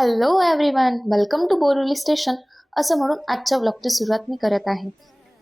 Hello everyone welcome to Borivali station असं म्हणून आजच्या ब्लॉगची सुरुवात मी करत आहे.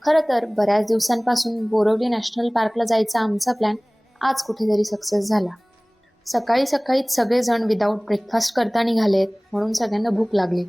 खरं तर बऱ्याच दिवसांपासून बोरवली नॅशनल पार्कला जायचा आमचा प्लॅन आज कुठेतरी सक्सेस झाला. सकाळी सकाळीच सगळेजण विदाऊट ब्रेकफास्ट करता निघालेत म्हणून सगळ्यांना भूक लागली.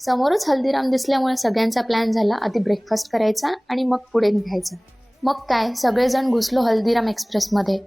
समोरच हल्दीराम दिसल्यामुळे सगळ्यांचा प्लॅन झाला आधी ब्रेकफास्ट करायचा आणि मग पुढे निघायचं. मग काय सगळेजण घुसलो हल्दीराम एक्सप्रेसमध्ये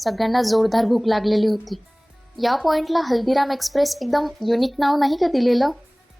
सगळ्यांना जोरदार भूक लागलेली होती. या पॉइंटला हल्दीराम एक्सप्रेस एकदम युनिक नाव नाही का दिलेलं?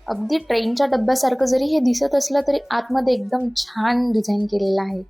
अगदी ट्रेनच्या डब्यासारखं जरी हे दिसत असलं तरी आतमध्ये एकदम छान डिझाईन केलेलं आहे.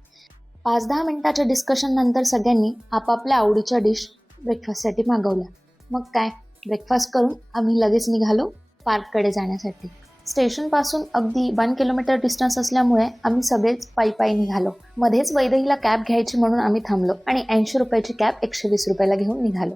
पाच दहा मिनिटाच्या डिस्कशन नंतर सगळ्यांनी आपापल्या आवडीच्या डिश ब्रेकफास्टसाठी मागवल्या. मग काय? ब्रेकफास्ट करून आम्ही लगेच निघालो पार्ककडे जाण्यासाठी. स्टेशनपासून अगदी वन किलोमीटर डिस्टन्स असल्यामुळे आम्ही सगळेच पायी पायी निघालो. मध्येच वैदेहीला कॅब घ्यायची म्हणून आम्ही थांबलो आणि ऐंशी रुपयाची कॅब एकशे वीस रुपयाला घेऊन निघालो.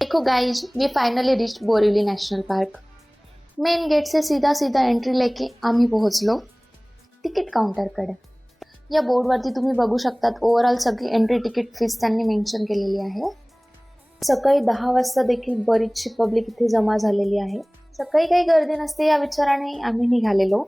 देखो guys we finally reach Borivali national park main gate से सीधा सीधा एंट्री लेके आम्ही पोहोचलो. तिकीट काउंटरकडे या बोर्डवरती तुम्ही बघू शकतात ओव्हरऑल सगळी एंट्री तिकीट फीस त्यांनी मेन्शन केलेली आहे. सकाळी दहा वाजता देखील बरीचशी पब्लिक इथे जमा झालेली आहे. सकाळी काही गर्दी नसते या विचाराने आम्ही निघालेलो.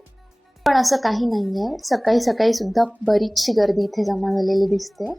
पण असं काही नाही आहे सकाळी सकाळी सुद्धा बरीचशी गर्दी इथे जमा झालेली दिसते.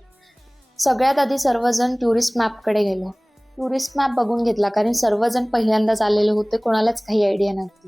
सगळ्यात आधी सर्वजण टुरिस्ट मॅपकडे गेलो. टुरिस्ट मॅप बघून घेतला कारण सर्वजण पहिल्यांदाच आलेले होते कोणालाच काही आयडिया नव्हती.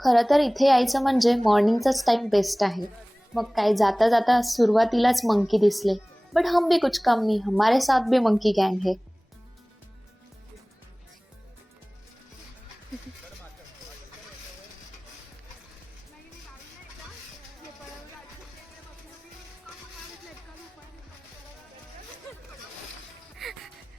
खरं तर इथे यायचं म्हणजे मॉर्निंगचाच टाईम बेस्ट आहे. मग काय जाता जाता सुरुवातीलाच मंकी दिसले. बट हम भी कुछ कम नहीं हमारे साथ भी मंकी गँग है.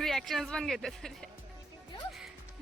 रिॲक्शन्स पण घेते तुझे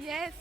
येस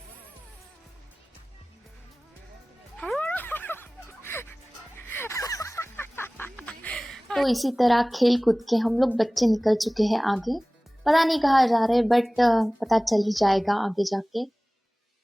तो इसी तरह खेल कूद के हम लोग बच्चे निकल चुके हैं आगे। पता नहीं कहाँ जा रहे बट पता चल ही जाएगा आगे जाके।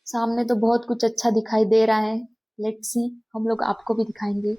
सामने तो बहुत कुछ अच्छा दिखाई दे रहा है। लेट्स सी हम लोग आपको भी दिखाएँगे।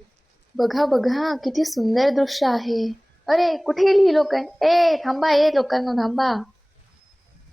बघा बघा किती सुंदर दृश्य आहे। अरे, कुठे ही लोक ए, थांबा, ए, लोकांना, थांबा।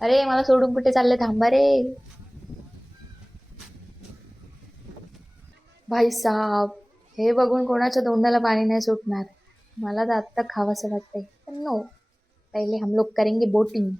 अरे मला सोडून कुठे चालले? थांबा रे. भाई साहब हे बघून कोणाच्या तोंडाला पाणी नाही सुटणार. मला तर आत्ता खावंसं वाटतंय. पण नो पहले हम लोग करेंगे बोटिंग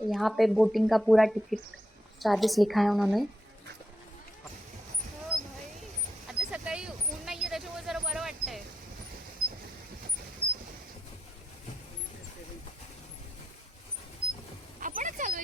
यहाँ पे बोटिंग का पूरा टिकट चार्जेस लिखा है उन्होंने.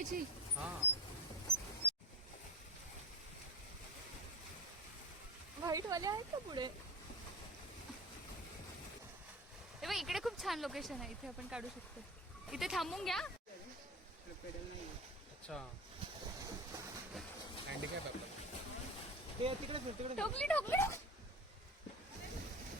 आपणच चालवायची व्हाईट वाले आहेत का पुढे हे बघ, इकडे खूप छान लोकेशन आहे. इथे आपण काढू शकतो. इथे थांबून घ्या. अच्छा. हँडिकॅप आहे ठोकली ठोकली ठोकली.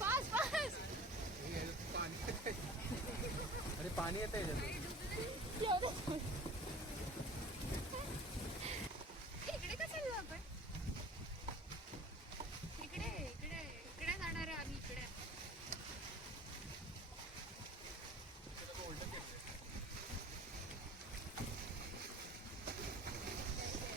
फास्ट फास्ट अरे पाणी येत आहे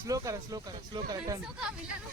स्लो करा स्लो करा स्लो करा टर्न सो कामिला हो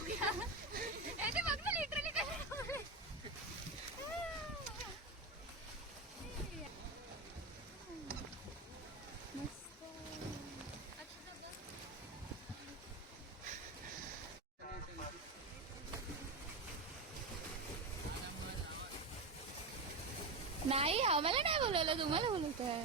नाही आम्हाला नाही बोलवलं तुम्हाला बोलवत आहे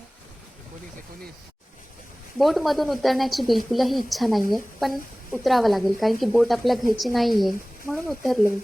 बोटमधून उतरण्याची बिलकुलही इच्छा नाही आहे पण उतरावं लागेल कारण की बोट आपल्या घ्यायची नाही आहे म्हणून उतरले.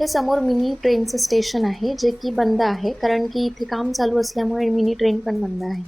हे समोर मिनी ट्रेनचं स्टेशन आहे, जे की बंद आहे, कारण की इथे काम चालू असल्यामुळे मिनी ट्रेन पण बंद आहे.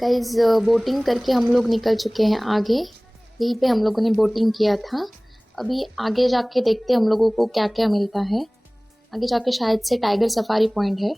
गाइज़ बोटिंग करके हम लोग निकल चुके हैं आगे। यहीं पे हम लोगों ने बोटिंग किया था। अभी आगे जाके देखते हम लोगों को क्या क्या मिलता है। आगे जाके शायद से टाइगर सफारी पॉइंट है।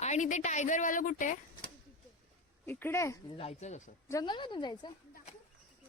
आणि ते टायगर वाला कुठे? इकडे. जायचं कसं जंगल मधून जायचं?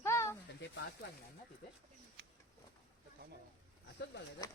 हा. ते पाच लागणार ना तिथे. असंच बघायचं.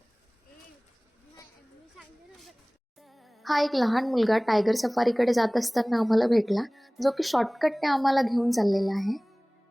हा एक लहान मुलगा टायगर सफारीकडे जात असताना आम्हाला भेटला. जो की शॉर्टकटने आम्हाला घेऊन चाललेला आहे.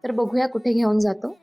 तर बघूया कुठे घेऊन जातो.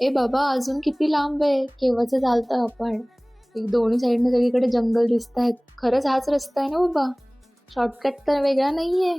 ए बाबा अजून किती लांब आहे? केव्हाचं चालतं आपण? एक दोन्ही साईडने सगळीकडे जंगल दिसत आहेत खरंच हाच रस्ता आहे ना बाबा? शॉर्टकट तर वेगळा नाही आहे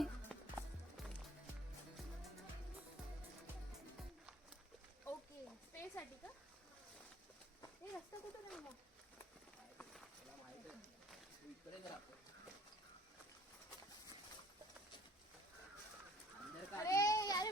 अरे यार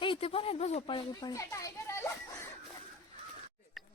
हे इथे पण आहेत बघ झोपाळे बिपाळे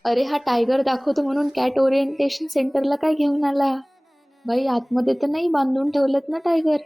अरे हा टायगर दाखवतो म्हणून कॅट ओरिएंटेशन सेंटरला काय घेऊन आला? बाई आतमध्ये तर नाही बांधून ठेवलेत ना टायगर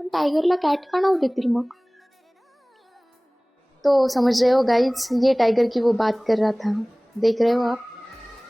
पण टायगरला कॅट का नाव देतील मग? तो समझ रहे हो गाईज ये टाइगर की वो बात कर रहा था. देख रहे हो आप?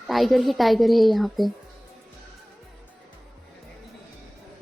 टाइगर ही टाइगर है यहाँ पे.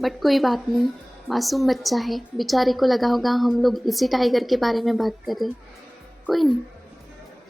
बट कोई बात नहीं. मासूम बच्चा है। बेचारे को लगा होगा हम लोग इसी टाइगर के बारे में बात कर रहे कोई नहीं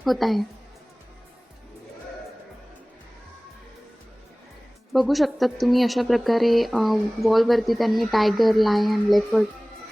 होता है। बघू शकतात तुम्ही अशा प्रकारे वॉलवरती त्यांनी टायगर लायन लेपर्ड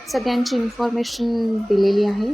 सगळ्यांची इन्फॉर्मेशन दिलेली आहे.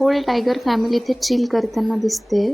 होल टायगर फॅमिली इथे चिल करताना दिसते.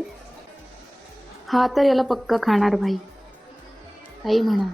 हा तर याला पक्क खाणार भाई. काही म्हणा.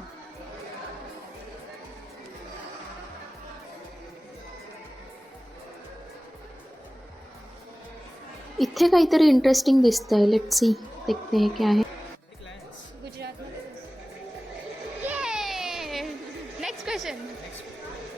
इथे काहीतरी इंटरेस्टिंग दिसतंय. लेट सी देखते हैं क्या है नेक्स्ट क्वेश्चन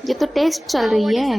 ये तो टेस्ट चल रही है.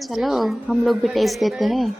चलो हम लोग भी टेस्ट देते हैं.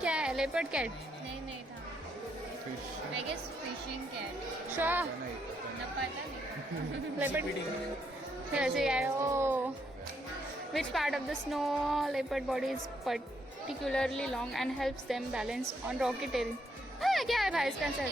क्या है लेपर्ड कैट नहीं नहीं था। I guess fishing cat sure पता नहीं leopard. ऐसे यार ओ which part of the snow leopard body is particularly long and helps them balance on rocky terrain ah, क्या है भाई इसका answer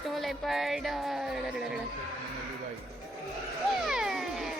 snow leopard uh, Yeah.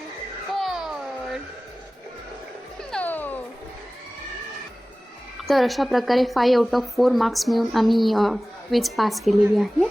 four no तर अशा प्रकारे five out of four marks मिळून आम्ही क्विज पास केलेली आहे.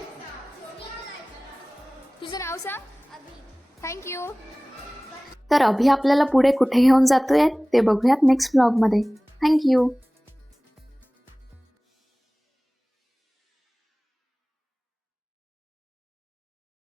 तुझं नाव सांग. थँक्यू तर अभि आपल्याला पुढे कुठे घेऊन जातोय ते बघूयात नेक्स्ट ब्लॉगमध्ये थँक्यू